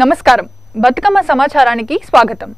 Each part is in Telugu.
నమస్కారం. బతుకమ్మ సమాచారానికి స్వాగతం.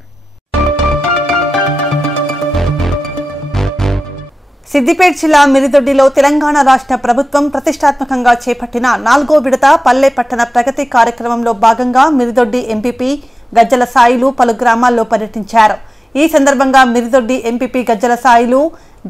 సిద్దిపేట జిల్లా మిరిదొడ్డిలో తెలంగాణ రాష్ట్ర ప్రభుత్వం ప్రతిష్టాత్మకంగా చేపట్టిన నాలుగో విడత పల్లె పట్టణ ప్రగతి కార్యక్రమంలో భాగంగా మిరిదొడ్డి ఎంపీపీ గజ్జల సాయిలు పలు గ్రామాల్లో పర్యటించారు. ఈ సందర్భంగా మిరిదొడ్డి ఎంపీపీ గజ్జల సాయిలు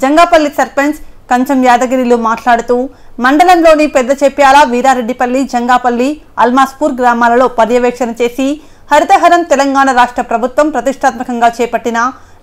జంగాపల్లి సర్పంచ్ కంచం యాదగిరిలు మాట్లాడుతూ మండలంలోని పెద్ద చెప్పాల వీరారెడ్డిపల్లి జంగాపల్లి అల్మాస్పూర్ గ్రామాలలో పర్యవేక్షణ చేసి హరితహరం తెలంగాణ రాష్ట్ర ప్రభుత్వం ప్రతిష్టాత్మకంగా చేపట్టిన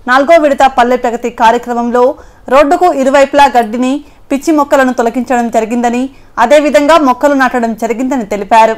నాలుగో విడత పల్లె ప్రగతి కార్యక్రమంలో రోడ్డుకు ఇరువైపులా గడ్డిని పిచ్చి మొక్కలను తొలగించడం జరిగిందని అదేవిధంగా మొక్కలు నాటడం జరిగిందని తెలిపారు.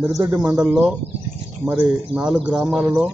మిరుదొడ్డి మండలంలో మరి నాలుగు గ్రామాలలో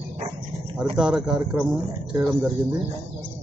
హరితార కార్యక్రమం చేయడం జరిగింది.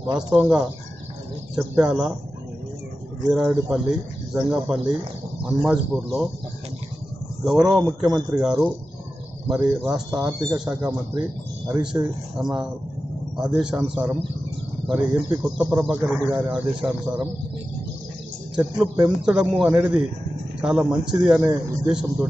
వాస్తవంగా చెప్పాల వీరారెడ్డిపల్లి జంగాపల్లి హన్మాజ్పూర్లో గౌరవ ముఖ్యమంత్రి గారు మరి రాష్ట్ర ఆర్థిక శాఖ మంత్రి హరీష్ అన్న ఆదేశానుసారం మరి ఎంపీ కొత్త ప్రభాకర్ రెడ్డి గారి ఆదేశానుసారం చెట్లు పెంచడము అనేది చాలా మంచిది అనే ఉద్దేశంతో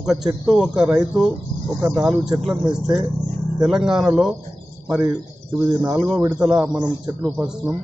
ఒక చెట్టు ఒక రైతు ఒక నాలుగు చెట్లను వేస్తే తెలంగాణలో మరి ఇది నాలుగో విడతల మనం చెట్లు పరుస్తున్నాం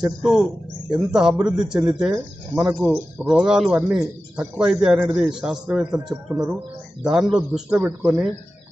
చెట్టు ఎంత అభివృద్ధి చెందితే మనకు రోగాలు అన్నీ తక్కువ అయితే అనేది శాస్త్రవేత్తలు చెప్తున్నారు. దానిలో దృష్టి పెట్టుకొని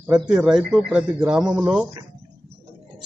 ప్రతి రైతు ప్రతి గ్రామంలో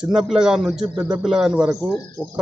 చిన్నపిల్లగాని నుంచి పెద్ద పిల్లగాని వరకు ఒక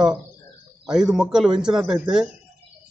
ఐదు మొక్కలు పెంచినట్టయితే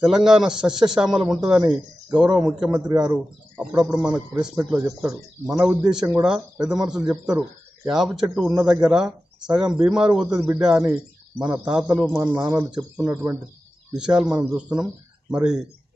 తెలంగాణ సస్యశ్యామలం ఉంటుందని గౌరవ ముఖ్యమంత్రి గారు అప్పుడప్పుడు మనకు ప్రెస్ మీట్లో చెప్తాడు మన ఉద్దేశం కూడా పెద్ద మనుషులు చెప్తారు. యాప చెట్టు ఉన్న దగ్గర సగం బీమారు పోతుంది బిడ్డ అని మన తాతలు మన నాన్నలు చెప్తున్నటువంటి విషయాలు మనం చూస్తున్నాం. మరి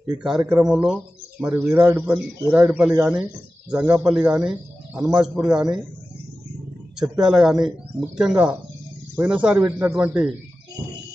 ఈ కార్యక్రమంలో మరి వీరాడిపల్లి వీరాడిపల్లి కానీ జంగాపల్లి కానీ హనుమాజ్పూర్ కానీ చెప్పాల కానీ ముఖ్యంగా పోయినసారి పెట్టినటువంటి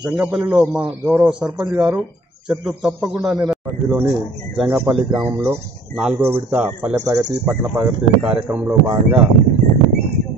జంగపల్లిలో మా గౌరవ సర్పంచ్ గారు చెట్లు తప్పకుండా నేను పరిధిలోని జంగాపల్లి గ్రామంలో నాలుగో విడత పల్లె ప్రగతి పట్టణ ప్రగతి కార్యక్రమంలో భాగంగా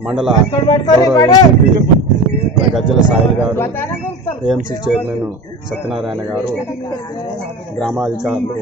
మండల గజ్జల సాయిల్ గారు ఏఎంసీ చైర్మన్ సత్యనారాయణ గారు గ్రామాధికారులు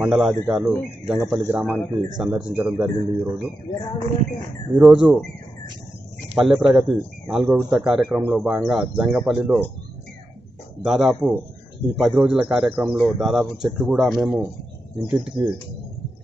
మండలాధికారులు జంగపల్లి గ్రామానికి సందర్శించడం జరిగింది ఈరోజు. ఈరోజు పల్లె ప్రగతి నాలుగో విడత కార్యక్రమంలో భాగంగా జంగపల్లిలో దాదాపు ఈ పది రోజుల కార్యక్రమంలో దాదాపు చెట్లు కూడా మేము ఇంటింటికి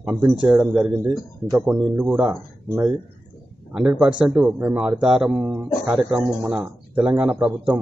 పంపిణీ చేయడం జరిగింది. ఇంకా కొన్ని ఇండ్లు కూడా ఉన్నాయి. హండ్రెడ్ పర్సెంట్ మేము హరితారం కార్యక్రమం మన తెలంగాణ ప్రభుత్వం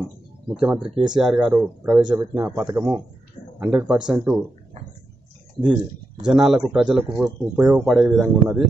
ముఖ్యమంత్రి కేసీఆర్ గారు ప్రవేశపెట్టిన పథకము. హండ్రెడ్ పర్సెంట్ ఇది జనాలకు ప్రజలకు ఉపయోగపడే విధంగా ఉన్నది.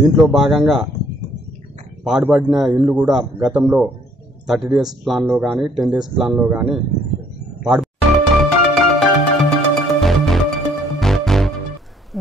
దీంట్లో భాగంగా పాడుబడిన ఇండ్లు కూడా గతంలో థర్టీ డేస్ ప్లాన్లో కానీ టెన్ డేస్ ప్లాన్లో కానీ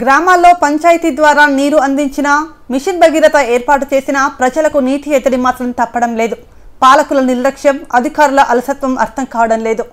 గ్రామాల్లో పంచాయతీ ద్వారా నీరు అందించిన మిషన్ భగీరథ ఏర్పాటు చేసిన ప్రజలకు నీటి ఎత్తడి మాత్రం తప్పడం లేదు. పాలకుల నిర్లక్ష్యం అధికారుల అలసత్వం అర్థం కావడం లేదు.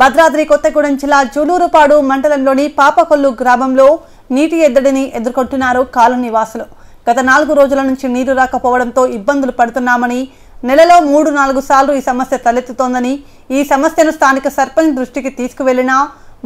భద్రాద్రి కొత్తగూడెం జిల్లా జూలూరుపాడు మండలంలోని పాపకొల్లు గ్రామంలో నీటి ఎద్దడిని ఎదుర్కొంటున్నారు కాలనివాసులు గత నాలుగు రోజుల నుంచి నీరు రాకపోవడంతో ఇబ్బందులు పడుతున్నామని నెలలో మూడు నాలుగు సార్లు ఈ సమస్య తలెత్తుతోందని ఈ సమస్యను స్థానిక సర్పంచ్ దృష్టికి తీసుకువెళ్ళినా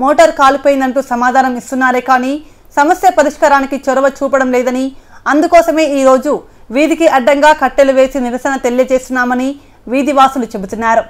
మోటార్ కాలిపోయిందంటూ సమాధానం ఇస్తున్నారే కానీ సమస్య పరిష్కారానికి చొరవ చూపడం లేదని అందుకోసమే ఈరోజు వీధికి అడ్డంగా కట్టెలు వేసి నిరసన తెలియజేస్తున్నామని వీధివాసులు చెబుతున్నారు.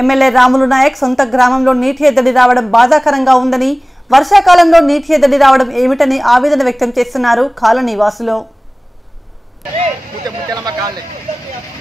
ఎమ్మెల్యే రాములు నాయక్ సొంత గ్రామంలో నీటి ఎద్దడి రావడం బాధాకరంగా ఉందని వర్షాకాలంలో నీటి ఎద్దడి రావడం ఏమిటని ఆవేదన వ్యక్తం చేస్తున్నారు కాలనీ వాసులు.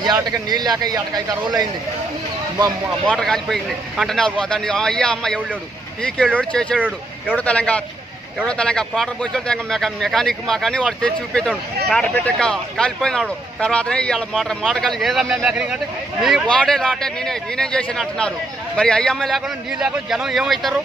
ఈ ఆటకి నీళ్ళు లేక ఈ ఆటకి ఐదు రోజులు అయింది. మోటార్ కాలిపోయింది. అంటున్నారు దాన్ని అయ్యా అమ్మ ఎవడు పీకేళ్ళోడు చేసేవాడు ఎవడు తెలంగాణ. ఎవడో తెలంగా క్వార్టర్ పోసేవాడు తెలంగా మెకా మెకానిక్ మా కానీ వాడు తెచ్చి చూపిస్తాడు. తాట పెట్టి కాలిపోయినాడు. తర్వాతనే ఇవాళ మోటార్ మోటార్ కాలి ఏదమ్మా మెకానిక్ అంటే నీ వాడే రాటే నేనే నేనేం చేసాను అంటున్నారు. మరి అయ్యమ్మ లేకుండా నీళ్ళు లేకుండా జనం ఏమవుతారు?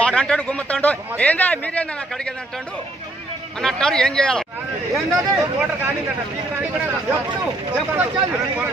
వాడు అంటాడు గుమ్మతాడు ఏందా మీరేందా నాకు అడిగేది అంటాడు? అని అంటారు ఏం చేయాలి?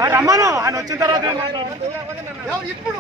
రమ్మను ఆయన వచ్చిన తర్వాత ఇప్పుడు?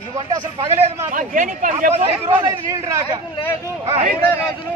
నువ్వంటే అసలు పగలేదు నీళ్ళు రాక. ఐదు రోజులు.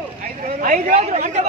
ఐదు రోజులు. అంటే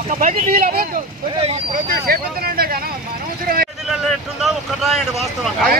ఒక పది నీళ్ళు ఎట్టుందో ఒక్కటి రాయండి వాస్తవంగా. కానీ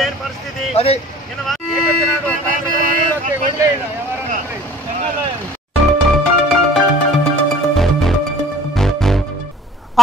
లేని పరిస్థితి.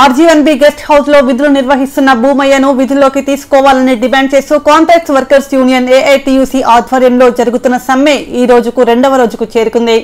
ఆర్జీఎన్బి గెస్ట్ హౌస్లో విధులు నిర్వహిస్తున్న భూమయ్యను విధుల్లోకి తీసుకోవాలని డిమాండ్ చేస్తూ కాంట్రాక్ట్ వర్కర్స్ యూనియన్ ఏఐటియుసి ఆధ్వర్యంలో జరుగుతున్న సమ్మె ఈ రోజుకు రెండవ రోజుకు చేరుకుంది.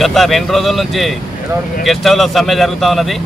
గత రెండు రోజుల నుంచి గెస్ట్ హౌస్లో సమ్మె జరుగుతూ ఉన్నది.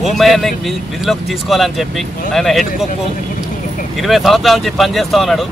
భూమయ్యని విధిలోకి తీసుకోవాలని చెప్పి ఆయన హెడ్ కుక్కు ఇరవై సంవత్సరాల నుంచి పనిచేస్తూ ఉన్నాడు.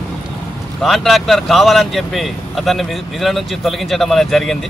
కాంట్రాక్టర్ కావాలని చెప్పి అతన్ని విధుల నుంచి తొలగించడం అనేది జరిగింది.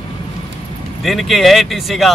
దీనికి ఏఐటీసీగా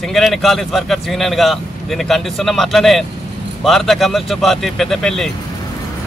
సింగరేణి కాలేజ్ వర్కర్స్ యూనియన్గా దీన్ని ఖండిస్తున్నాం. అట్లనే భారత కమ్యూనిస్టు పార్టీ పెద్దపల్లి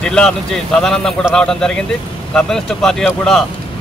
జిల్లా నుంచి సదానందం కూడా రావడం జరిగింది. కమ్యూనిస్టు పార్టీగా కూడా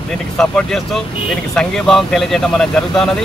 దీనికి సపోర్ట్ చేస్తూ దీనికి సంఘీభావం తెలియజేయడం అనేది జరుగుతున్నది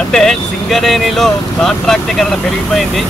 అంటే సింగరేణిలో కాంట్రాక్టీకరణ పెరిగిపోయింది.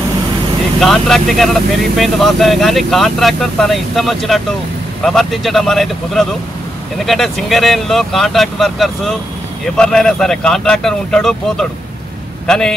ఈ కాంట్రాక్టీకరణ పెరిగిపోయింది వాస్తవమే కానీ కాంట్రాక్టర్ తన ఇష్టం వచ్చినట్టు ప్రవర్తించడం అనేది కుదరదు. ఎందుకంటే సింగరేణిలో కాంట్రాక్ట్ వర్కర్స్ ఎవరినైనా సరే కాంట్రాక్టర్ ఉంటాడు పోతాడు. కానీ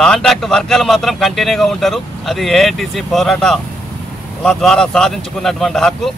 కాంట్రాక్ట్ వర్కర్లు మాత్రం కంటిన్యూగా ఉంటారు. అది ఏఐటీసీ పోరాటాల ద్వారా సాధించుకున్నటువంటి హక్కు.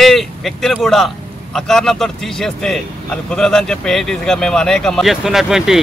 ఏ వ్యక్తిని కూడా అకారణంతో తీసేస్తే అది కుదరదని చెప్పి ఏటీసీగా మేము అనేక చేస్తున్నటువంటి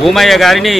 భూమయ్య గారిని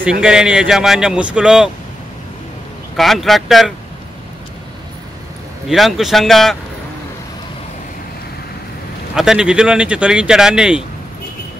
సింగరేణి యాజమాన్య ముసుగులో కాంట్రాక్టర్ నిరంకుశంగా అతన్ని విధుల నుంచి తొలగించడాన్ని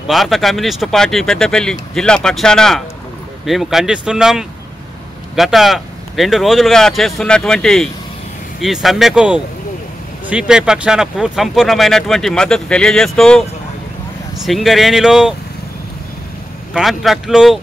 భారత కమ్యూనిస్టు పార్టీ పెద్దపల్లి జిల్లా పక్షాన మేము ఖండిస్తున్నాం. గత రెండు రోజులుగా చేస్తున్నటువంటి ఈ సమ్మెకు సిపిఐ పక్షాన పూ- సంపూర్ణమైనటువంటి మద్దతు తెలియజేస్తూ సింగరేణిలో కాంట్రాక్టులు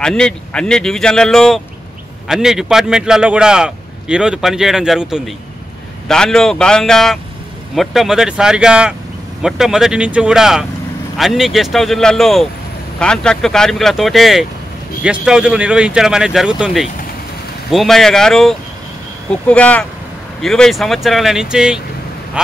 అన్ని అన్ని డివిజన్లలో అన్ని డిపార్ట్మెంట్లలో కూడా ఈరోజు పనిచేయడం జరుగుతుంది. దానిలో భాగంగా మొట్టమొదటిసారిగా మొట్టమొదటి నుంచి కూడా అన్ని గెస్ట్ హౌజులలో కాంట్రాక్టు కార్మికులతోటే గెస్ట్ హౌజులు నిర్వహించడం అనేది జరుగుతుంది. భూమయ్య గారు కుక్కుగా ఇరవై సంవత్సరాల నుంచి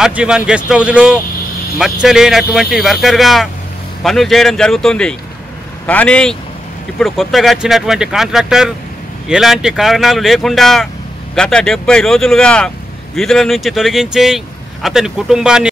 ఆర్జీ వన్ గెస్ట్ హౌజ్లో మచ్చలేనటువంటి వర్కర్గా పనులు చేయడం జరుగుతుంది. కానీ ఇప్పుడు కొత్తగా వచ్చినటువంటి కాంట్రాక్టర్ ఎలాంటి కారణాలు లేకుండా గత డెబ్బై రోజులుగా విధుల నుంచి తొలగించి అతని కుటుంబాన్ని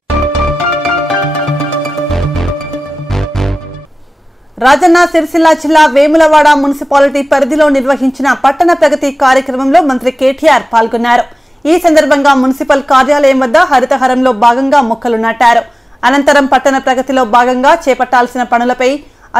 రాజన్న సిరిసిల్ల జిల్లా వేములవాడ మున్సిపాలిటీ పరిధిలో నిర్వహించిన పట్టణ ప్రగతి కార్యక్రమంలో మంత్రి కేటీఆర్ పాల్గొన్నారు. ఈ సందర్భంగా మున్సిపల్ కార్యాలయం వద్ద హరితహరంలో భాగంగా మొక్కలు నాటారు. అనంతరం పట్టణ ప్రగతిలో భాగంగా చేపట్టాల్సిన పనులపై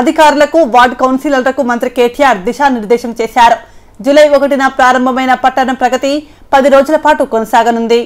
అధికారులకు వార్డు కౌన్సిలర్లకు మంత్రి కేటీఆర్ దిశానిర్దేశం చేశారు. జూలై ఒకటిన ప్రారంభమైన పట్టణ ప్రగతి పది రోజుల పాటు కొనసాగనుంది.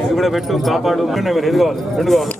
ఇది కూడా పెట్టు కాపాడు ఏది కావాలి రెండు కావాలి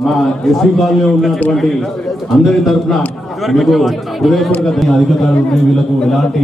మా ఎస్సీ ఉన్నటువంటి అందరి తరఫున మీకు హృదయపూర్వక అధికారులు ఉన్నాయి వీళ్ళకు ఎలాంటి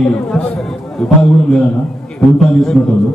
ఉపాధి కూడా లేదన్న కూలి తీసుకున్నట్టు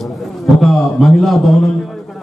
ఒక మహిళా భవనం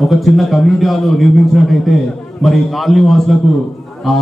ఒక చిన్న కమ్యూనిటీ హాల్ నిర్మించినట్టయితే మరి కాలనీ వాసులకు ఆ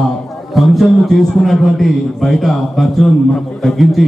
ఫంక్షన్లు చేసుకున్నటువంటి బయట ఖర్చులను మనం తగ్గించి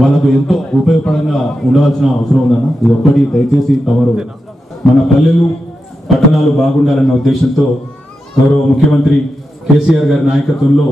వాళ్ళకు ఎంతో ఉపయోగపడంగా ఉండవలసిన అవసరం ఉందన్న. ఇది ఒక్కటి దయచేసి తమరు మన పల్లెలు పట్టణాలు బాగుండాలన్న ఉద్దేశంతో గౌరవ ముఖ్యమంత్రి కేసీఆర్ గారి నాయకత్వంలో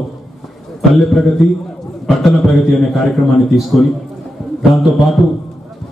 పల్లె ప్రగతి పట్టణ ప్రగతి అనే కార్యక్రమాన్ని తీసుకొని దాంతో పాటు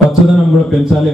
పచ్చదనం కూడా పెంచాలి.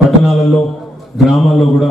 పట్టణాలలో గ్రామాల్లో కూడా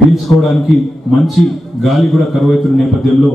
పీల్చుకోవడానికి మంచి గాలి కూడా కరువైతున్న నేపథ్యంలో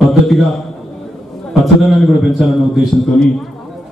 పద్ధతిగా పచ్చదనాన్ని కూడా పెంచాలన్న ఉద్దేశంతో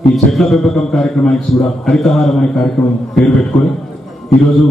ఈ చెట్ల పెంపకం కార్యక్రమానికి కూడా హరితహారం అనే కార్యక్రమం పేరు పెట్టుకొని ఈరోజు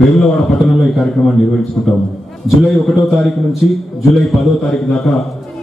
వేములవాడ పట్టణంలో ఈ కార్యక్రమాన్ని నిర్వహించుకుంటాము. జూలై ఒకటో తారీఖు నుంచి జూలై పదో తారీఖు దాకా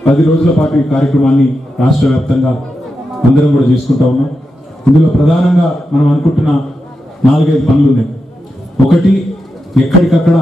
పది రోజుల పాటు ఈ కార్యక్రమాన్ని రాష్ట్ర వ్యాప్తంగా అందరం కూడా చేసుకుంటా ఉన్నాం. ఇందులో ప్రధానంగా మనం అనుకుంటున్న నాలుగైదు పనులు ఉన్నాయి ఒకటి ఎక్కడికక్కడ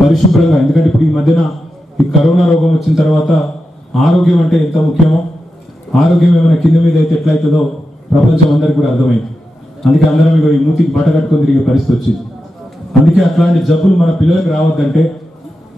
పరిశుభ్రంగా ఎందుకంటే ఇప్పుడు ఈ మధ్యన ఈ కరోనా రోగం వచ్చిన తర్వాత ఆరోగ్యం అంటే ఎంత ముఖ్యమో ఆరోగ్యం ఏమైనా కింద మీద అయితే ఎట్లయితుందో ప్రపంచం అందరికీ కూడా అర్థమైంది. అందుకే అందరం ఇక ఈ మూతికి బట్ట కట్టుకొని తిరిగే పరిస్థితి వచ్చింది. అందుకే అట్లాంటి జబ్బులు మన పిల్లలకు రావద్దంటే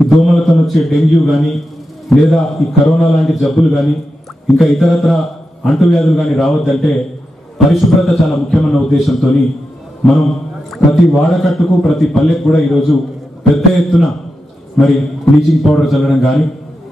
ఈ దోమలతో వచ్చే డెంగ్యూ కానీ లేదా ఈ కరోనా లాంటి జబ్బులు కానీ ఇంకా ఇతరత్ర అంటువ్యాధులు కానీ రావద్దంటే పరిశుభ్రత చాలా ముఖ్యమైన ఉద్దేశంతో మనం ప్రతి వాడకట్టుకు ప్రతి పల్లెకు కూడా ఈరోజు పెద్ద ఎత్తున మరి బ్లీచింగ్ పౌడర్ చల్లడం కానీ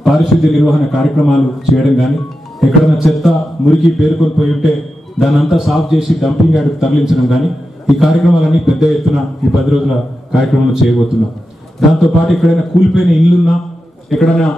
పారిశుద్ధ్య నిర్వహణ కార్యక్రమాలు చేయడం కానీ ఎక్కడైనా చెత్త మురికి పేరుకొని పోయి ఉంటే దాన్ని అంతా సాఫ్ చేసి డంపింగ్ యార్డ్కి తరలించడం కానీ ఈ కార్యక్రమాలన్నీ పెద్ద ఎత్తున ఈ పది రోజుల కార్యక్రమంలో చేయబోతున్నాం. దాంతోపాటు ఎక్కడైనా కూలిపోయిన ఇల్లున్నా ఎక్కడైనా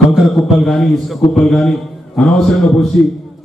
కంకర కుప్పలు కానీ ఇసుక కుప్పలు కానీ అనవసరంగా పోసి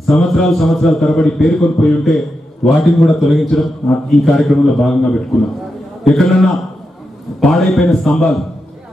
సంవత్సరాలు సంవత్సరాల తరబడి పేరుకొని పోయి ఉంటే వాటిని కూడా తొలగించడం ఈ కార్యక్రమంలో భాగంగా పెట్టుకున్నాం. ఎక్కడన్నా పాడైపోయిన స్తంభాలు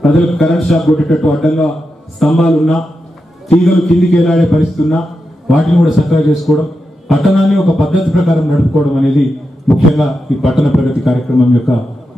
ప్రజలకు కరెంట్ షాక్ కొట్టేటట్టు అడ్డంగా స్తంభాలు ఉన్నా తీగలు కిందికి ఎలాడే పరిస్థితి ఉన్నా వాటిని కూడా చక్కగా చేసుకోవడం పట్టణాన్ని ఒక పద్ధతి ప్రకారం నడుపుకోవడం అనేది ముఖ్యంగా ఈ పట్టణ ప్రగతి కార్యక్రమం యొక్క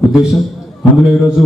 ఉద్దేశం. అందులో ఈరోజు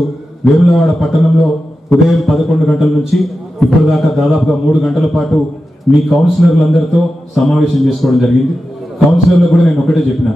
వేములవాడ పట్టణంలో ఉదయం పదకొండు గంటల నుంచి ఇప్పటిదాకా దాదాపుగా మూడు గంటల పాటు మీ కౌన్సిలర్లందరితో సమావేశం చేసుకోవడం జరిగింది. కౌన్సిలర్లు కూడా నేను ఒకటే చెప్పిన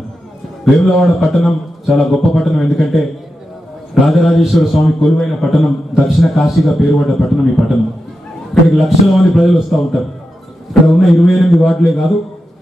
వేములవాడ పట్టణం చాలా గొప్ప పట్టణం. ఎందుకంటే రాజరాజేశ్వర స్వామి కొలువైన పట్టణం దక్షిణ కాశీగా పేరుపడ్డ పట్టణం ఈ పట్టణం. ఇక్కడికి లక్షల మంది ప్రజలు వస్తూ ఉంటారు. ఇక్కడ ఉన్న ఇరవై ఎనిమిది వార్డులే కాదు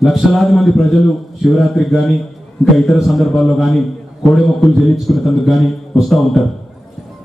లక్షలాది మంది ప్రజలు శివరాత్రికి కానీ ఇంకా ఇతర సందర్భాల్లో కానీ కోడి మొక్కులు చెల్లించుకునేందుకు కానీ వస్తూ ఉంటారు.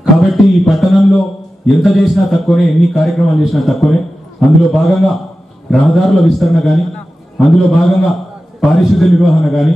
కాబట్టి ఈ పట్టణంలో ఎంత చేసినా తక్కువనే ఎన్ని కార్యక్రమాలు చేసినా తక్కువనే. అందులో భాగంగా రహదారుల విస్తరణ కానీ అందులో భాగంగా పారిశుద్ధ్య నిర్వహణ కానీ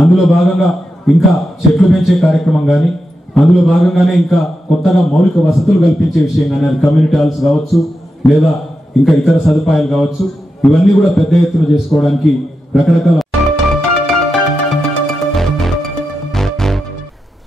అందులో భాగంగా ఇంకా చెట్లు పెంచే కార్యక్రమం కానీ అందులో భాగంగానే ఇంకా కొత్తగా మౌలిక వసతులు కల్పించే విషయం కానీ అది కమ్యూనిటీ హాల్స్ కావచ్చు లేదా ఇంకా ఇతర సదుపాయాలు కావచ్చు ఇవన్నీ కూడా పెద్ద ఎత్తున చేసుకోవడానికి రకరకాల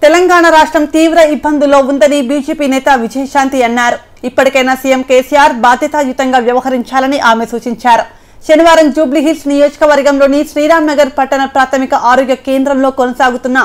తెలంగాణ రాష్ట్రం తీవ్ర ఇబ్బందుల్లో ఉందని బీజేపీ నేత విజయశాంతి అన్నారు. ఇప్పటికైనా సీఎం కేసీఆర్ బాధ్యతాయుతంగా వ్యవహరించాలని ఆమె సూచించారు. శనివారం జూబ్లీహిల్స్ నియోజకవర్గంలోని శ్రీరామ్నగర్ పట్టణ ప్రాథమిక ఆరోగ్య కేంద్రంలో కొనసాగుతున్న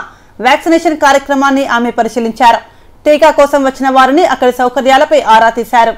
వ్యాక్సినేషన్ కార్యక్రమాన్ని ఆమె పరిశీలించారు. టీకా కోసం వచ్చిన వారిని అక్కడి సౌకర్యాలపై ఆరా తీశారు.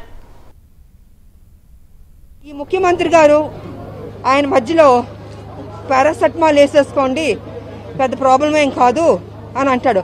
ఈ ముఖ్యమంత్రి గారు ఆయన మధ్యలో పారాసెటమాల్ వేసేసుకోండి పెద్ద ప్రాబ్లం ఏం కాదు అని అంటాడు.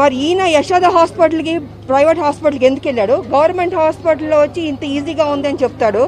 మరి ఈయన యశోద హాస్పిటల్కి ప్రైవేట్ హాస్పిటల్కి ఎందుకు వెళ్ళాడు? గవర్నమెంట్ హాస్పిటల్లో వచ్చి ఇంత ఈజీగా ఉందని చెప్తాడు.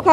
ఒక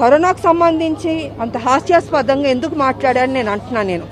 కరోనాకు సంబంధించి అంత హాస్యాస్పదంగా ఎందుకు మాట్లాడాడని నేను అంటున్నాను నేను.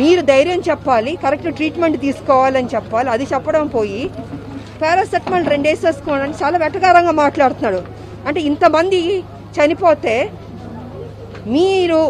మీరు ధైర్యం చెప్పాలి కరెక్ట్ ట్రీట్మెంట్ తీసుకోవాలని చెప్పాలి అది చెప్పడం పోయి పారాసెటమాల్ రెండు వేసేసుకోండి చాలా వెటకారంగా మాట్లాడుతున్నాడు. అంటే ఇంతమంది చనిపోతే మీరు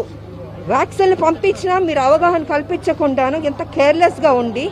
వ్యాక్సిన్లు పంపించినా మీరు అవగాహన కల్పించకుండాను ఎంత కేర్లెస్గా ఉండి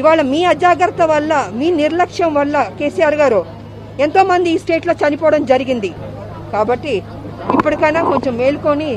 ఇవాళ మీ అజాగ్రత్త వల్ల మీ నిర్లక్ష్యం వల్ల కేసీఆర్ గారు ఎంతోమంది ఈ స్టేట్లో చనిపోవడం జరిగింది. కాబట్టి ఇప్పటికైనా కొంచెం మేల్కొని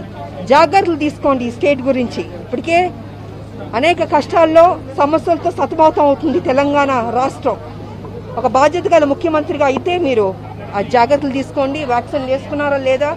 జాగ్రత్తలు తీసుకోండి ఈ స్టేట్ గురించి. ఇప్పటికే అనేక కష్టాల్లో సమస్యలతో సతమతం అవుతుంది తెలంగాణ రాష్ట్రం. ఒక బాధ్యత గల ముఖ్యమంత్రిగా అయితే మీరు ఆ జాగ్రత్తలు తీసుకోండి వ్యాక్సిన్ వేసుకున్నారా లేదా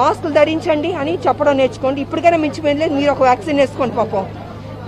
మాస్కులు ధరించండి అని చెప్పడం నేర్చుకోండి. ఇప్పటికైనా మించిపోయింది లేదు మీరు ఒక వ్యాక్సిన్ వేసుకోండి పాపం.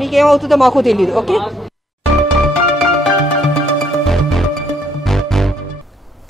మీకు ఏమవుతుందో మాకు తెలియదు ఓకే?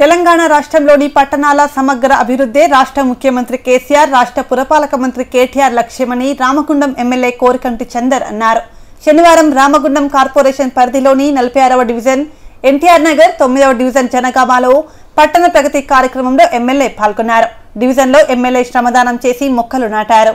తెలంగాణ రాష్ట్రంలోని పట్టణాల సమగ్ర అభివృద్ధే రాష్ట్ర ముఖ్యమంత్రి కేసీఆర్ రాష్ట్ర పురపాలక మంత్రి కేటీఆర్ లక్ష్యమని రామగుండం ఎమ్మెల్యే కోరికంటి చందర్ అన్నారు. శనివారం రామగుండం కార్పొరేషన్ పరిధిలోని నలభై ఆరవ డివిజన్ ఎన్టీఆర్ నగర్ తొమ్మిదవ డివిజన్ జనగామాలో పట్టణ ప్రగతి కార్యక్రమంలో ఎమ్మెల్యే పాల్గొన్నారు. డివిజన్లో ఎమ్మెల్యే శ్రమదానం చేసి మొక్కలు నాటారు.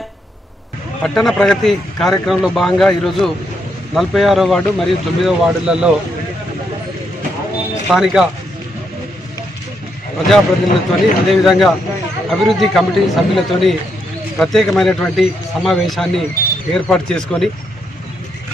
పట్టణ ప్రగతి కార్యక్రమంలో భాగంగా ఈరోజు నలభై ఆరో వార్డు మరియు తొమ్మిదవ వార్డులలో స్థానిక ప్రజాప్రతినిధులతోని అదేవిధంగా అభివృద్ధి కమిటీ సభ్యులతోని ప్రత్యేకమైనటువంటి సమావేశాన్ని ఏర్పాటు చేసుకొని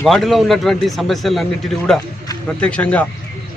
వార్డులో ఉన్నటువంటి సమస్యలన్నింటినీ కూడా ప్రత్యక్షంగా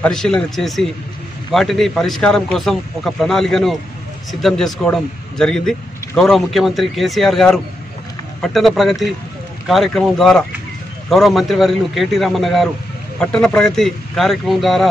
పరిశీలన చేసి వాటిని పరిష్కారం కోసం ఒక ప్రణాళికను సిద్ధం చేసుకోవడం జరిగింది. గౌరవ ముఖ్యమంత్రి కేసీఆర్ గారు పట్టణ ప్రగతి కార్యక్రమం ద్వారా గౌరవ మంత్రివర్యులు కేటీ రామన్న గారు పట్టణ ప్రగతి కార్యక్రమం ద్వారా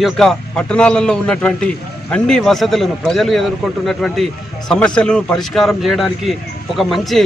ఈ యొక్క పట్టణాలలో ఉన్నటువంటి అన్ని వసతులను ప్రజలు ఎదుర్కొంటున్నటువంటి సమస్యలను పరిష్కారం చేయడానికి ఒక మంచి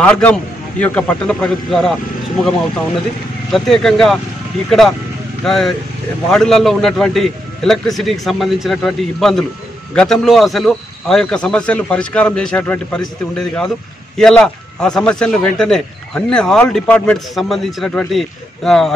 మార్గం ఈ యొక్క పట్టణ ప్రగతి ద్వారా సుముఖం అవుతా ఉన్నది. ప్రత్యేకంగా ఇక్కడ వార్డులలో ఉన్నటువంటి ఎలక్ట్రిసిటీకి సంబంధించినటువంటి ఇబ్బందులు. గతంలో అసలు ఆ యొక్క సమస్యలు పరిష్కారం చేసేటువంటి పరిస్థితి ఉండేది కాదు. ఇలా ఆ సమస్యలను వెంటనే అన్ని ఆల్ డిపార్ట్మెంట్స్ సంబంధించినటువంటి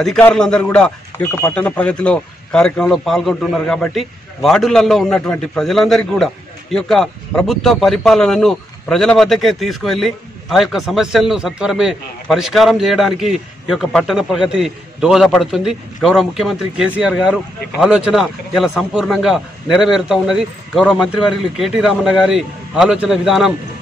అధికారులందరూ కూడా ఈ యొక్క పట్టణ ప్రగతిలో కార్యక్రమంలో పాల్గొంటున్నారు కాబట్టి వార్డులలో ఉన్నటువంటి ప్రజలందరికీ కూడా ఈ యొక్క ప్రభుత్వ పరిపాలనను ప్రజల వద్దకే తీసుకువెళ్ళి ఆ యొక్క సమస్యలను సత్వరమే పరిష్కారం చేయడానికి ఈ యొక్క పట్టణ ప్రగతి దోహదపడుతుంది. గౌరవ ముఖ్యమంత్రి కేసీఆర్ గారు ఆలోచన ఇలా సంపూర్ణంగా నెరవేరుతా ఉన్నది. గౌరవ మంత్రివర్యులు కేటీ రామన్న గారి ఆలోచన విధానం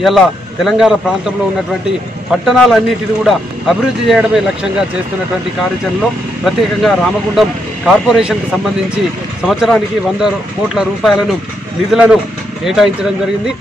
ఇలా తెలంగాణ ప్రాంతంలో ఉన్నటువంటి పట్టణాలన్నింటినీ కూడా అభివృద్ధి చేయడమే లక్ష్యంగా చేస్తున్నటువంటి కార్యాచరణలో ప్రత్యేకంగా రామగుండం కార్పొరేషన్కి సంబంధించి సంవత్సరానికి వంద కోట్ల రూపాయలను నిధులను కేటాయించడం జరిగింది.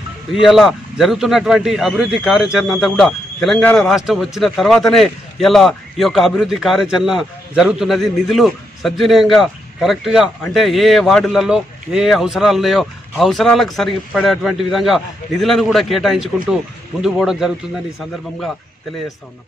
ఇలా జరుగుతున్నటువంటి అభివృద్ధి కార్యాచరణ అంతా కూడా తెలంగాణ రాష్ట్రం వచ్చిన తర్వాతనే ఇలా ఈ యొక్క అభివృద్ధి కార్యాచరణ జరుగుతున్నది. నిధులు సద్వినియంగా కరెక్ట్గా అంటే ఏ ఏ వార్డులలో ఏ ఏ అవసరాలు ఉన్నాయో ఆ అవసరాలకు సరిపడేటువంటి విధంగా నిధులను కూడా కేటాయించుకుంటూ ముందుకు పోవడం జరుగుతుందని ఈ సందర్భంగా తెలియజేస్తా ఉన్నాం.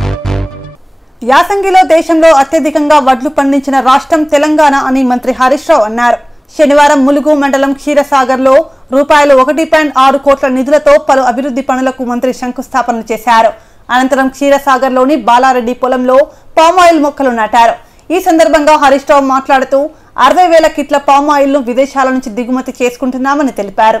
యాసంగిలో దేశంలో అత్యధికంగా వడ్లు పండించిన రాష్ట్రం తెలంగాణ అని మంత్రి హరీష్ రావు అన్నారు. శనివారం ములుగు మండలం క్షీరసాగర్లో రూపాయలు ఒకటి పాయింట్ ఆరు కోట్ల నిధులతో పలు అభివృద్ధి పనులకు మంత్రి శంకుస్థాపన చేశారు. అనంతరం క్షీరసాగర్లోని బాలారెడ్డి పొలంలో పామాయిల్ మొక్కలు నాటారు. ఈ సందర్భంగా హరీష్ రావు మాట్లాడుతూ అరవై వేల కిట్ల పామాయిల్ను విదేశాల నుంచి దిగుమతి చేసుకుంటున్నామని తెలిపారు.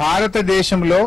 భారతదేశంలో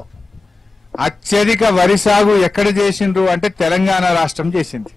అత్యధిక వరి సాగు ఎక్కడ చేసిండ్రు అంటే తెలంగాణ రాష్ట్రం చేసింది.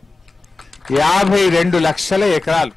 యాభై రెండు లక్షల ఎకరాలు.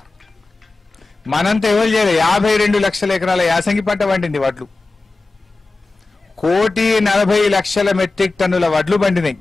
మనంత ఎవరు చేయలేదు యాభై రెండు లక్షల ఎకరాల యాసంగి పంట పండింది వడ్లు. కోటి నలభై లక్షల మెట్రిక్ టన్నుల వడ్లు పండినాయి.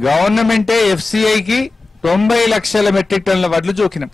గవర్నమెంటే ఎఫ్సిఐకి తొంభై లక్షల మెట్రిక్ టన్నుల వడ్లు చూకినాం.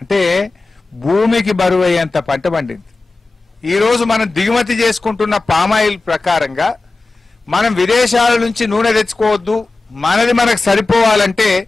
అంటే భూమికి బరువు అయ్యేంత పంట పండింది. ఈరోజు మనం దిగుమతి చేసుకుంటున్న పామాయిల్ ప్రకారంగా మనం విదేశాల నుంచి నూనె తెచ్చుకోవద్దు. మనది మనకు సరిపోవాలంటే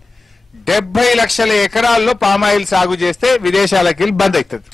డెబ్బై లక్షల ఎకరాల్లో పామాయిల్ సాగు చేస్తే విదేశాలకి వెళ్ళి బంద్ అవుతుంది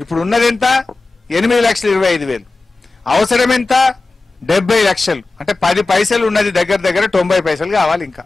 ఇప్పుడు ఉన్నది ఎంత ఎనిమిది లక్షల ఇరవై ఐదు వేలు. అవసరం ఎంత డెబ్బై లక్షలు. అంటే పది పైసలు ఉన్నది దగ్గర దగ్గర తొంభై పైసలు కావాలి ఇంకా.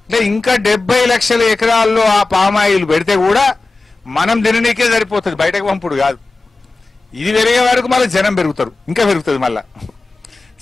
అంటే ఇంకా డెబ్బై లక్షల ఎకరాల్లో ఆ పామాయిల్ పెడితే కూడా మనం తిననీకే సరిపోతుంది. బయటకు పంపుడు కాదు. ఇది పెరిగే వరకు మళ్ళీ జనం పెరుగుతారు. ఇంకా పెరుగుతుంది మళ్ళా.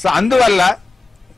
సో అందువల్ల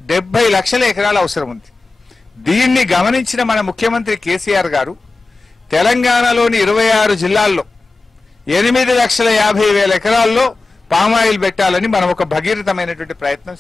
డెబ్బై లక్షల ఎకరాలు అవసరం ఉంది. దీన్ని గమనించిన మన ముఖ్యమంత్రి కేసీఆర్ గారు తెలంగాణలోని ఇరవై ఆరు జిల్లాల్లో ఎనిమిది లక్షల యాభై వేల ఎకరాల్లో పామాయిల్ పెట్టాలని మనం ఒక భగీరథమైనటువంటి ప్రయత్నం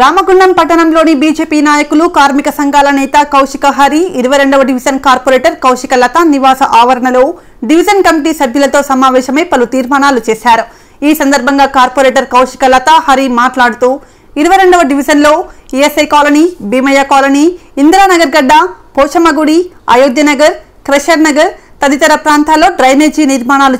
రామగుండం పట్టణంలోని బీజేపీ నాయకులు కార్మిక సంఘాల నేత కౌశిక హరి ఇరవై రెండవ డివిజన్ కార్పొరేటర్ కౌశిక లత నివాస ఆవరణలో డివిజన్ కమిటీ సభ్యులతో సమావేశమై పలు తీర్మానాలు చేశారు. ఈ సందర్భంగా కార్పొరేటర్ కౌశిక లత హరి మాట్లాడుతూ ఇరవై రెండవ డివిజన్లో ESI colony Bheemayya colony Indiranagar గడ్డ పోచమ్మగుడి అయోధ్య నగర్ క్రషర్ నగర్ తదితర ప్రాంతాల్లో డ్రైనేజీ నిర్మాణాలు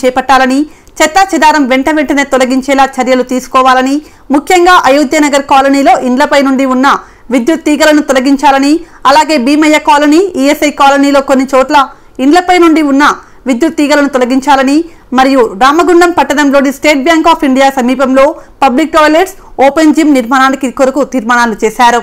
చేపట్టాలని చెత్తా చెదారం వెంట వెంటనే తొలగించేలా చర్యలు తీసుకోవాలని ముఖ్యంగా అయోధ్యనగర్ కాలనీలో ఇండ్లపై నుండి ఉన్న విద్యుత్ తీగలను తొలగించాలని అలాగే భీమయ్య కాలనీ ఈఎస్ఐ కాలనీలో కొన్ని చోట్ల ఇండ్లపై నుండి ఉన్న విద్యుత్ తీగలను తొలగించాలని మరియు రామగుండం పట్టణంలోని స్టేట్ బ్యాంక్ ఆఫ్ ఇండియా సమీపంలో పబ్లిక్ టాయిలెట్స్ ఓపెన్ జిమ్ నిర్మాణానికి కొరకు తీర్మానాలు చేశారు.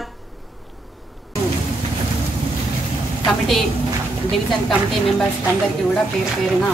కమిటీ డివిజన్ కమిటీ మెంబర్స్ అందరికీ కూడా పేరు పేరున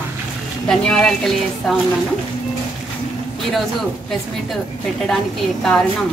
ధన్యవాదాలు తెలియజేస్తా ఉన్నాను. ఈరోజు ప్రెస్ మీట్ పెట్టడానికి కారణం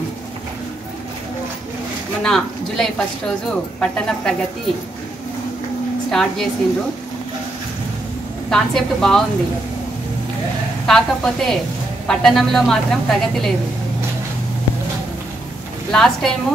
మన జూలై ఫస్ట్ రోజు పట్టణ ప్రగతి స్టార్ట్ చేసిండ్రు. కాన్సెప్ట్ బాగుంది. కాకపోతే పట్టణంలో మాత్రం ప్రగతి లేదు. లాస్ట్ టైము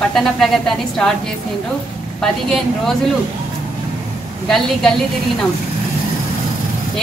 పట్టణ ప్రగతి అని స్టార్ట్ చేసిండ్రు. పదిహేను రోజులు గల్లీ గల్లీ తిరిగినాం.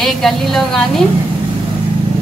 ఏ గల్లీలో కానీ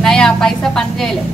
నయా పైసా పనిచేయలే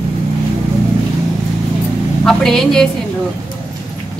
అప్పుడు ఏం చేసిండ్రు?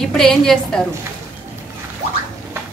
ఇప్పుడు ఏం చేస్తారు?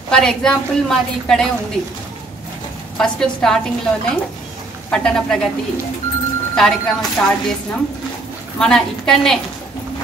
ఫర్ ఎగ్జాంపుల్ మాది ఇక్కడే ఉంది. ఫస్ట్ స్టార్టింగ్లోనే పట్టణ ప్రగతి కార్యక్రమం స్టార్ట్ చేసినాం. మన ఇక్కడనే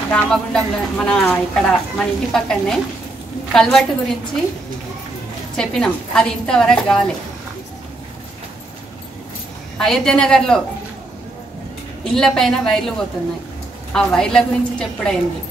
రామగుండంలో మన ఇక్కడ మన ఇంటి పక్కనే కల్వట్టు గురించి చెప్పినాం. అది ఇంతవరకు కాలే. అయోధ్య నగర్లో ఇళ్ళ పైన వైర్లు పోతున్నాయి. ఆ వైర్ల గురించి చెప్పుడైంది.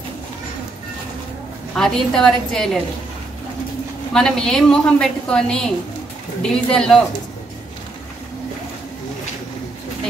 అది ఇంతవరకు చేయలేదు. మనం ఏం మొహం పెట్టుకొని డివిజన్లో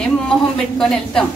ఏం మొహం పెట్టుకొని వెళ్తాం.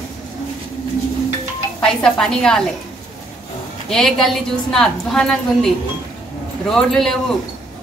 పైసా పని కాలే. ఏ గల్లీ చూసినా అధ్వానంగా ఉంది. రోడ్లు లేవు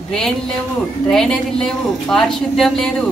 డ్రైన్లు లేవు డ్రైనేజీలు లేవు పారిశుద్ధ్యం లేదు.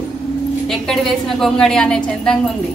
ఎక్కడ వేసిన గొంగడి అనే చందంగా ఉంది.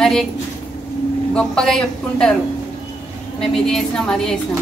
మరి గొప్పగా చెప్పుకుంటారు. మేము ఇది చేసినాం అది చేసినాం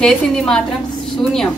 చేసింది మాత్రం శూన్యం.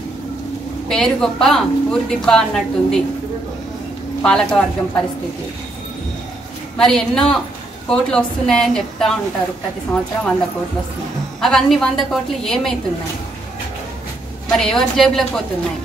పేరు గొప్ప ఊరు దిబ్బ అన్నట్టుంది పాలకవర్గం పరిస్థితి. మరి ఎన్నో కోట్లు వస్తున్నాయని చెప్తా ఉంటారు. ప్రతి సంవత్సరం వంద కోట్లు వస్తున్నాయి. అవన్నీ వంద కోట్లు ఏమవుతున్నాయి మరి ఎవరి జేబులో పోతున్నాయి?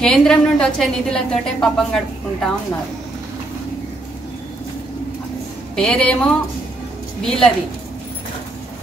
కేంద్రం నుండి వచ్చే నిధులతోటే పబ్బం గడుపుకుంటా ఉన్నారు. పేరేమో వీళ్ళది.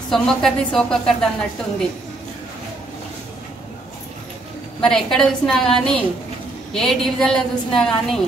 సొమ్మొక్కరిది సోకొక్కరిది అన్నట్టు ఉంది. మరి ఎక్కడ చూసినా కానీ ఏ డివిజన్లో చూసినా కానీ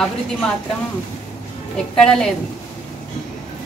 అభివృద్ధి మాత్రం ఎక్కడ లేదు.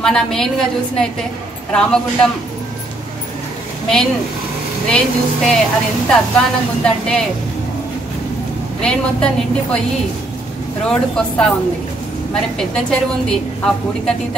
మన మెయిన్గా చూసినైతే రామగుండం మెయిన్ డ్రైన్ చూస్తే అది ఎంత అధ్వానంగా ఉందంటే డ్రైన్ మొత్తం నిండిపోయి రోడ్డుకు వస్తూ ఉంది. మరి పెద్ద చెరువు ఉంది ఆ పూడిక తీత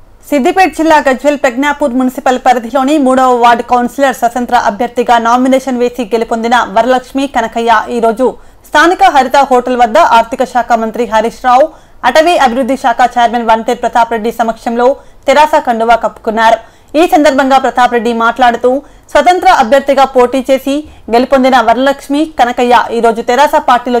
సిద్దిపేట జిల్లా గజ్వెల్ ప్రజ్ఞాపూర్ మున్సిపల్ పరిధిలోని మూడవ వార్డు కౌన్సిలర్ స్వతంత్ర అభ్యర్థిగా నామినేషన్ వేసి గెలుపొందిన వరలక్ష్మి కనకయ్య ఈ రోజు స్థానిక హరిత హోటల్ వద్ద ఆర్థిక శాఖ మంత్రి హరీష్ రావు అటవీ అభివృద్ధి శాఖ చైర్మన్ వంటే ప్రతాప్ రెడ్డి సమక్షంలో తెరాస కండువా కప్పుకున్నారు. ఈ సందర్భంగా ప్రతాప్ రెడ్డి మాట్లాడుతూ స్వతంత్ర అభ్యర్థిగా పోటీ చేసి గెలుపొందిన వరలక్ష్మి కనకయ్య ఈరోజు తెరాస పార్టీలో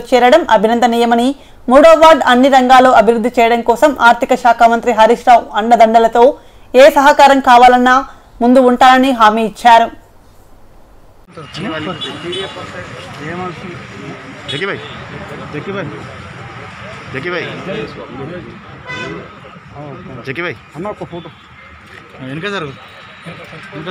చేరడం అభినందనీయమని మూడో వార్డ్ అన్ని రంగాల్లో అభివృద్ధి చేయడం కోసం ఆర్థిక శాఖ మంత్రి హరీష్ రావు అండదండలతో ఏ సహకారం కావాలన్నా ముందు ఉంటానని హామీ ఇచ్చారు.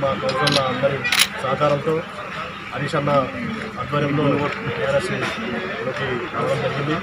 మా అందరి సహకారంతో హరీష్ అన్న ఆధ్వర్యంలో టీఆర్ఎస్లోకి రావడం జరిగింది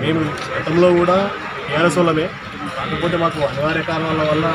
మేము గతంలో కూడా టీఆర్ఎస్ వాళ్ళమే కాకపోతే మాకు అనివార్య కారణాల వల్ల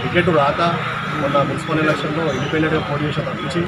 టికెట్ రాక మొన్న మున్సిపల్ ఎలక్షన్లో ఇండిపెండెంట్గా పోటీ చేసిన తప్పించి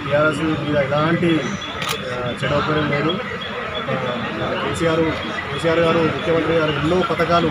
టీఆర్ఎస్ మీద ఎలాంటి ఆ, లేదు. కేసీఆర్ కేసీఆర్ గారు ముఖ్యమంత్రి గారు ఎన్నో పథకాలు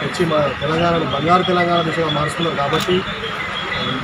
తెచ్చి మా తెలంగాణను బంగారు తెలంగాణ దిశగా మారుస్తున్నారు కాబట్టి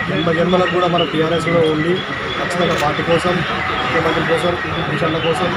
జన్మ జన్మలకు కూడా మనం టీఆర్ఎస్లో ఉండి ఖచ్చితంగా పార్టీ కోసం ముఖ్యమంత్రి కోసం మిషన్ల కోసం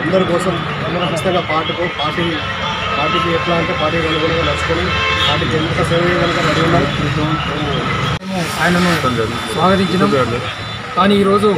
అందరి కోసం అందరూ ఖచ్చితంగా పార్టీకు పార్టీ పార్టీకి ఎట్లా అంటే పార్టీకి అనుగుణంగా నడుచుకొని పార్టీకి ఎంత సేవ చేయగలిగిన రెడీ ఉన్నాం మేము ఆయనను స్వాగతించినాం. కానీ ఈరోజు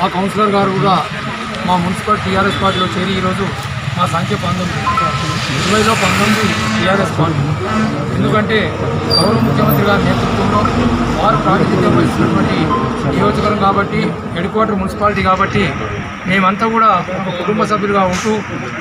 ఆ కౌన్సిలర్ గారు కూడా మా మున్సిపల్ టీఆర్ఎస్ పార్టీలో చేరి ఈరోజు మా సంఖ్య పంతొమ్మిది. ఇరవైలో పంతొమ్మిది టీఆర్ఎస్ పార్టీ. ఎందుకంటే గౌరవ ముఖ్యమంత్రి గారి నేతృత్వంలో వారు ప్రాతినిధ్యం వహిస్తున్నటువంటి నియోజకవర్గం కాబట్టి హెడ్ క్వార్టర్ మున్సిపాలిటీ కాబట్టి మేమంతా కూడా ఒక కుటుంబ సభ్యులుగా ఉంటూ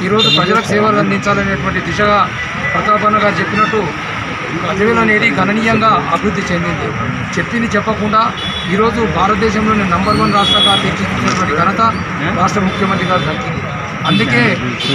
ఈరోజు ప్రజలకు సేవలు అందించాలనేటువంటి దిశగా ప్రతాపన్న గారు చెప్పినట్టు గజ్వేల్ అనేది గణనీయంగా అభివృద్ధి చెందింది. చెప్పింది చెప్పకుండా ఈరోజు భారతదేశంలోని నంబర్ వన్ రాష్ట్రంగా తీర్చిదిద్దినటువంటి ఘనత రాష్ట్ర ముఖ్యమంత్రి గారు దక్కింది. అందుకే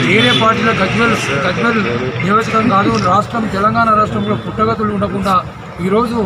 వేరే పార్టీలో గజ్వేల్ గజ్వేల్ నియోజకవర్గం కాదు రాష్ట్రం తెలంగాణ రాష్ట్రంలో పుట్టగతులు ఉండకుండా ఈరోజు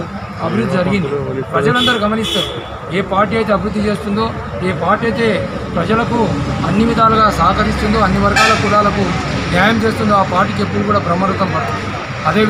అభివృద్ధి జరిగింది. ప్రజలందరూ గమనిస్తారు ఏ పార్టీ అయితే అభివృద్ధి చేస్తుందో ఏ పార్టీ అయితే ప్రజలకు అన్ని విధాలుగా సహకరిస్తుందో అన్ని వర్గాల కులాలకు న్యాయం చేస్తుందో ఆ పార్టీకి ఎప్పుడు కూడా బ్రహ్మరథం పడుతుంది అదే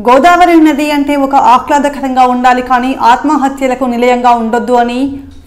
గోదావరి నది అంటే ఒక ఆహ్లాదకరంగా ఉండాలి కానీ ఆత్మహత్యలకు నిలయంగా ఉండొద్దు అని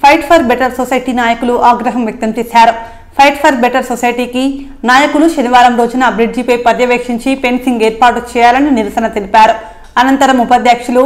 ఫైట్ ఫర్ బెటర్ సొసైటీ నాయకులు ఆగ్రహం వ్యక్తం చేశారు. ఫైట్ ఫర్ బెటర్ సొసైటీకి నాయకులు శనివారం రోజున బ్రిడ్జిపై పర్యవేక్షించి ఫెన్సింగ్ ఏర్పాటు చేయాలని నిరసన తెలిపారు. అనంతరం ఉపాధ్యక్షులు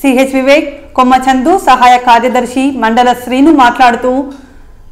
సిహెచ్ వివేక్ కొమ్మచందు సహాయ కార్యదర్శి మండల శ్రీను మాట్లాడుతూ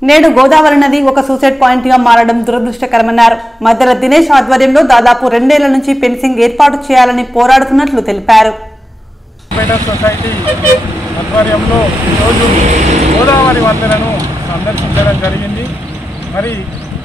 నేడు గోదావరి నది ఒక సూసైడ్ పాయింట్గా మారడం దురదృష్టకరమన్నారు. మధ్యల దినేష్ ఆధ్వర్యంలో దాదాపు రెండేళ్ళ నుంచి ఫెన్సింగ్ ఏర్పాటు చేయాలని పోరాడుతున్నట్లు తెలిపారు. సొసైటీ ఆధ్వర్యంలో ఈరోజు గోదావరి వంతెనను సందర్శించడం జరిగింది. మరి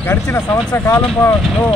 గడిచిన సంవత్సర కాలంలో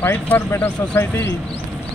ఫైట్ ఫర్ బెటర్ సొసైటీ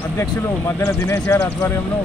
అధ్యక్షులు మధ్యన దినేష్ గారి ఆధ్వర్యంలో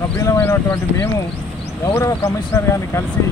సభ్యులమైనటువంటి మేము గౌరవ కమిషనర్ గారిని కలిసి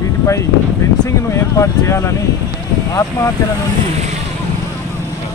వీటిపై ఫెన్సింగ్ను ఏర్పాటు చేయాలని ఆత్మహత్యల నుండి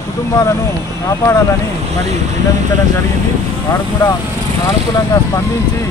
కుటుంబాలను కాపాడాలని మరి విన్నవించడం జరిగింది. వారు కూడా సానుకూలంగా స్పందించి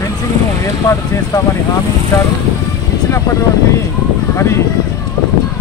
ఫెన్సింగ్ను ఏర్పాటు చేస్తామని హామీ ఇచ్చారు. ఇచ్చినప్పటికీ మరి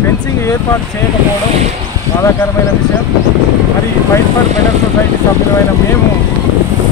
ఫెన్సింగ్ ఏర్పాటు చేయకపోవడం బాధాకరమైన విషయం. మరి ఫైట్ ఫర్ బెటర్ సొసైటీ సభ్యులైన మేము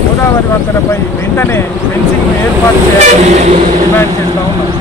గోదావరి వంతెనపై వెంటనే ఫెన్సింగ్ ఏర్పాటు చేయాలని డిమాండ్ చేస్తూ ఉన్నాం.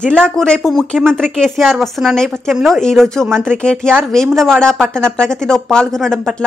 జిల్లాకు రేపు ముఖ్యమంత్రి కేసీఆర్ వస్తున్న నేపథ్యంలో ఈ రోజు మంత్రి కేటీఆర్ వేములవాడ పట్టణ ప్రగతిలో పాల్గొనడం పట్ల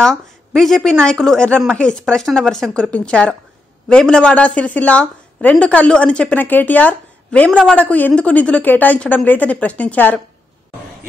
బీజేపీ నాయకులు ఎర్రం మహేష్ ప్రశ్నల వర్షం కురిపించారు. వేములవాడ సిరిసిల్ల రెండు కళ్ళు అని చెప్పిన కేటీఆర్ వేములవాడకు ఎందుకు నిధులు కేటాయించడం లేదని ప్రశ్నించారు.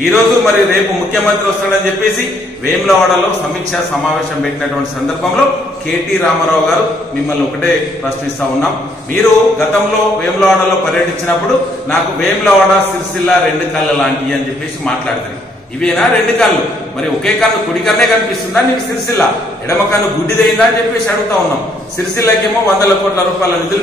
ఈ రోజు మరి రేపు ముఖ్యమంత్రి వస్తాడని చెప్పేసి వేములవాడలో సమీక్ష సమావేశం పెట్టినటువంటి సందర్భంలో కేటీ రామారావు గారు మిమ్మల్ని ఒకటే ప్రశ్నిస్తా ఉన్నాం. మీరు గతంలో వేములవాడలో పర్యటించినప్పుడు నాకు వేములవాడ సిరిసిల్ల రెండు కళ్ళ లాంటివి అని చెప్పేసి మాట్లాడతారు. ఇవేనా రెండు కళ్ళు? మరి ఒకే కన్ను కుడి కన్నే కనిపిస్తుందా? నీకు సిరిసిల్ల. ఎడమ కన్ను గుడ్డిదైందా అని చెప్పేసి అడుగుతా ఉన్నాం. సిరిసిల్లకేమో వందల కోట్ల రూపాయల నిధులు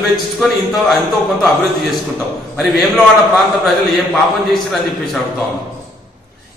పెంచుకొని ఇంతో ఎంతో కొంత అభివృద్ధి చేసుకుంటాం. మరి వేములవాడ ప్రాంత ప్రజలు ఏం పాపం చేసిరని చెప్పేసి అడుగుతా ఉన్నాం.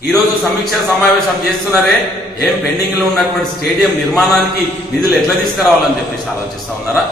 ఈ రోజు సమీక్ష సమావేశం చేస్తున్నారే? ఏం పెండింగ్లో ఉన్నటువంటి స్టేడియం నిర్మాణానికి నిధులు ఎట్లా తీసుకురావాలని చెప్పేసి ఆలోచిస్తా ఉన్నారా?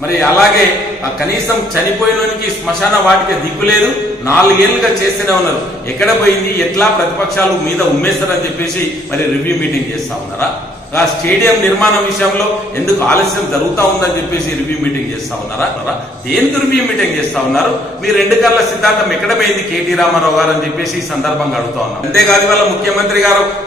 మరి అలాగే ఆ కనీసం చనిపోయినోనికి శ్మశాన వాటికి దిక్కు లేదు. నాలుగేళ్ళుగా చేస్తూనే ఉన్నారు. ఎక్కడ పోయింది? ఎట్లా ప్రతిపక్షాలు మీద ఉమ్మేస్తారని చెప్పేసి మరి రివ్యూ మీటింగ్ చేస్తా ఉన్నారా? ఆ స్టేడియం నిర్మాణం విషయంలో ఎందుకు ఆలస్యం జరుగుతా ఉందని చెప్పేసి రివ్యూ మీటింగ్ చేస్తా ఉన్నారా? ఉన్నారా? దేనికి రివ్యూ మీటింగ్ చేస్తా ఉన్నారు? మీ రెండు కళ్ళ సిద్ధాంతం ఎక్కడ పోయింది కేటీ రామారావు గారు అని చెప్పేసి ఈ సందర్భంగా అడుగుతా ఉన్నారు అంతేకాదు వాళ్ళ ముఖ్యమంత్రి గారు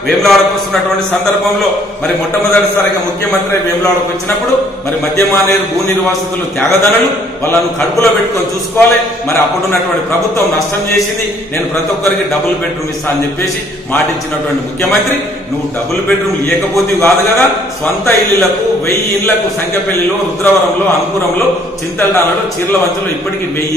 వేములవాడకు వస్తున్నటువంటి సందర్భంలో మరి మొట్టమొదటిసారిగా ముఖ్యమంత్రి వేములవాడకు వచ్చినప్పుడు మరి మధ్యమానేరు భూ నిర్వాసితులు త్యాగదనులు వాళ్ళను కడుపులో పెట్టుకొని చూసుకోవాలి. మరి అప్పుడున్నటువంటి ప్రభుత్వం నష్టం చేసింది. నేను ప్రతి ఒక్కరికి డబుల్ బెడ్రూమ్ ఇస్తా అని చెప్పేసి మాటిచ్చినటువంటి ముఖ్యమంత్రి నువ్వు డబుల్ బెడ్రూమ్ లేకపోతే కాదు కదా? స్వంత ఇళ్ళకు వెయ్యి ఇళ్ళకు సంఖ్యపల్లిలో రుద్రవరంలో అంకురంలో చింతల్డాలలో చీరల వంచలో ఇప్పటికీ వెయ్యి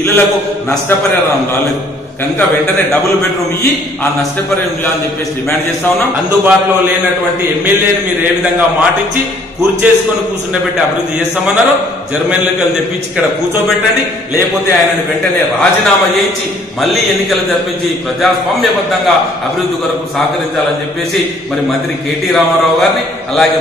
ఇళ్ళకు నష్టపరిహారం రాలేదు. కనుక వెంటనే డబుల్ బెడ్రూమ్ ఇయ్యి ఆ నష్టపరిహారం అని చెప్పేసి డిమాండ్ చేస్తా ఉన్నాం. అందుబాటులో లేనటువంటి ఎమ్మెల్యేని మీరు ఏ విధంగా మాటిచ్చి కూర్చేసుకొని కూర్చుండబెట్టి అభివృద్ధి చేస్తామన్నారు? జర్మనీలోకి తెప్పించి ఇక్కడ కూర్చోబెట్టండి. లేకపోతే ఆయనని వెంటనే రాజీనామా చేయించి మళ్ళీ ఎన్నికలు జరిపించి ప్రజాస్వామ్యబద్ధంగా అభివృద్ధి కొరకు సహకరించాలని చెప్పేసి మరి మంత్రి కేటీ రామారావు గారిని అలాగే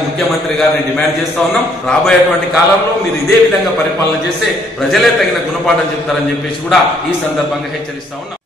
ముఖ్యమంత్రి గారిని డిమాండ్ చేస్తా ఉన్నాం. రాబోయేటువంటి కాలంలో మీరు ఇదే విధంగా పరిపాలన చేస్తే ప్రజలే తగిన గుణపాఠం చెప్తారని చెప్పేసి కూడా ఈ సందర్భంగా హెచ్చరిస్తా ఉన్నాం.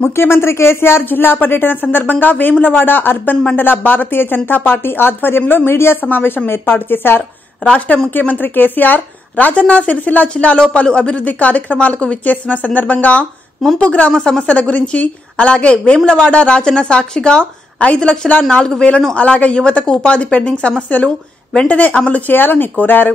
ముఖ్యమంత్రి కేసీఆర్ జిల్లా పర్యటన సందర్భంగా వేములవాడ అర్బన్ మండల భారతీయ జనతా పార్టీ ఆధ్వర్యంలో మీడియా సమావేశం ఏర్పాటు చేశారు. రాష్ట ముఖ్యమంత్రి కేసీఆర్ రాజన్న సిరిసిల్ల జిల్లాలో పలు అభివృద్ది కార్యక్రమాలకు విచ్చేస్తున్న సందర్భంగా ముంపు గ్రామ సమస్యల గురించి అలాగే వేములవాడ రాజన్న సాక్షిగా ఐదు లక్షల నాలుగు వేలను అలాగే యువతకు ఉపాధి పెండింగ్ సమస్యలు వెంటనే అమలు చేయాలని కోరారు.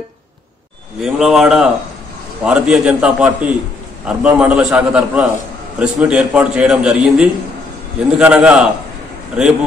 వేములవాడ భారతీయ జనతా పార్టీ అర్బన్ మండల శాఖ తరఫున ప్రెస్ మీట్ ఏర్పాటు చేయడం జరిగింది. ఎందుకనగా రేపు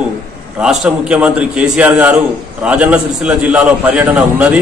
రాష్ట్ర ముఖ్యమంత్రి కేసీఆర్ గారు రాజన్న సిరిసిల్ల జిల్లాలో పర్యటన ఉన్నది.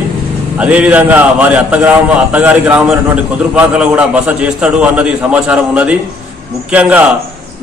అదేవిధంగా వారి అత్తగ్రామ అత్తగారి గ్రామమైనటువంటి కుదురుపాకలో కూడా బస చేస్తాడు అన్నది సమాచారం ఉన్నది. ముఖ్యంగా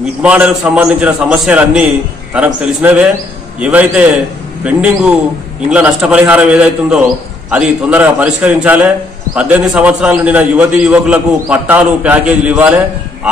మిడ్ సంబంధించిన సమస్యలన్నీ తనకు తెలిసినవే. ఏవైతే పెండింగు ఇండ్ల నష్టపరిహారం ఏదైతుందో అది తొందరగా పరిష్కరించాలి. పద్దెనిమిది సంవత్సరాలు నిండిన యువతి యువకులకు పట్టాలు ప్యాకేజీలు ఇవ్వాలి.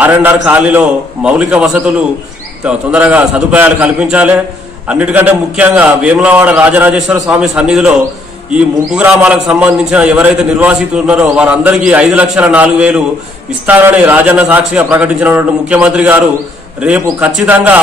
ఆర్ అండ్ ఆర్ కాలనీలో మౌలిక వసతులు తొందరగా సదుపాయాలు కల్పించాలి. అన్నిటికంటే ముఖ్యంగా వేములవాడ రాజరాజేశ్వర స్వామి సన్నిధిలో ఈ ముంపు గ్రామాలకు సంబంధించిన ఎవరైతే నిర్వాసితులు ఉన్నారో వారందరికీ ఐదు లక్షల నాలుగు వేలు ఇస్తారని రాజన్న సాక్షిగా ప్రకటించినటువంటి ముఖ్యమంత్రి గారు రేపు ఖచ్చితంగా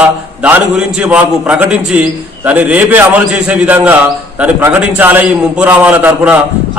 దాని గురించి మాకు ప్రకటించి దాన్ని రేపే అమలు చేసే విధంగా దాన్ని ప్రకటించాలి ఈ ముంపు రామాల తరఫున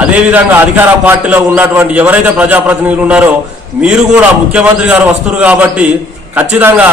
అదేవిధంగా అధికార పార్టీలో ఉన్నటువంటి ఎవరైతే ప్రజాప్రతినిధులు ఉన్నారో మీరు కూడా ముఖ్యమంత్రి గారు వస్తున్నారు కాబట్టి ఖచ్చితంగా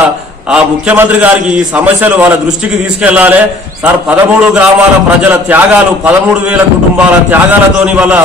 ఆ ముఖ్యమంత్రి గారికి ఈ సమస్యలు వాళ్ళ దృష్టికి తీసుకెళ్ళాలి. సార్ పదమూడు గ్రామాల ప్రజల త్యాగాలు పదమూడు వేల కుటుంబాల త్యాగాలతోని వల్ల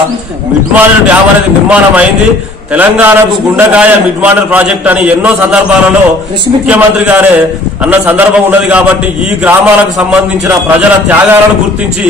మిడ్మాల డ్యామ్ అనేది నిర్మాణం అయింది. తెలంగాణకు గుండెకాయ మిడ్ మాడల్ ప్రాజెక్ట్ అని ఎన్నో సందర్భాలలో ముఖ్యమంత్రి గారే అన్న సందర్భం ఉన్నది కాబట్టి ఈ గ్రామాలకు సంబంధించిన ప్రజల త్యాగాలను గుర్తించి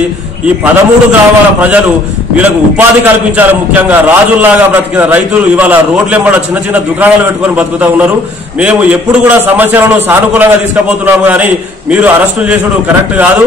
ఈ పదమూడు గ్రామాల ప్రజలు వీళ్ళకు ఉపాధి కల్పించాలి ముఖ్యంగా రాజుల్లాగా బ్రతికిన రైతులు ఇవాళ రోడ్లెంబడ చిన్న చిన్న దుకాణాలు పెట్టుకొని బతుకుతా ఉన్నారు. మేము ఎప్పుడు కూడా సమస్యలను సానుకూలంగా తీసుకుపోతున్నాము కానీ మీరు అరెస్టులు చేసడం కరెక్ట్ కాదు.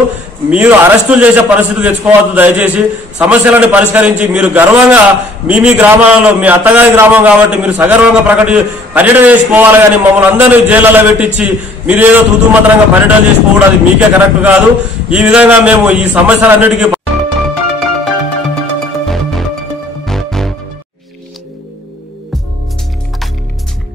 మీరు అరెస్టులు చేసే పరిస్థితి తెచ్చుకోవద్దు దయచేసి. సమస్యలను పరిష్కరించి మీరు గర్వంగా మీ మీ గ్రామాలలో మీ అత్తగారి గ్రామం కాబట్టి మీరు సగర్వంగా ప్రకటి పర్యటన చేసుకోవాలి కానీ మమ్మల్ని అందరినీ జైళ్ళలో పెట్టించి మీరు ఏదో తుతుమంత్రంగా పర్యటన చేసుకోవడం అది మీకే కరెక్ట్ కాదు. ఈ విధంగా మేము ఈ సమస్యలన్నిటికీ